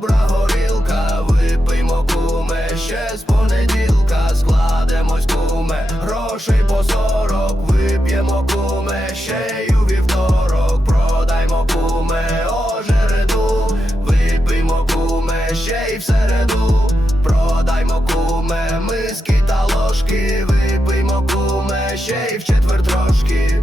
добра горілка, випиймо куме, ще з понеділка складемось куме, грошей по сорок, вип'ємо куме, ще й у вівторок, продаймо куме, ожереду, випиймо куме, ще й в середу, продаймо куме, миски та ложки, випиймо куме, ще й в четвер трошки.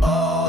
О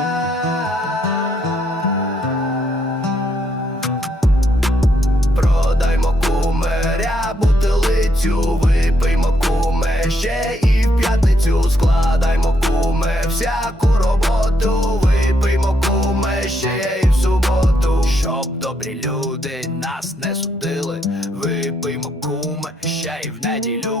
бутилицю, випиймо куме, ще і в п'ятницю складаймо куме, всяку роботу, випиймо куме, ще і в суботу, щоб добрі люди нас не судили, випиймо куме, ще й в неділю,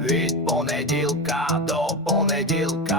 від понеділка до понеділка,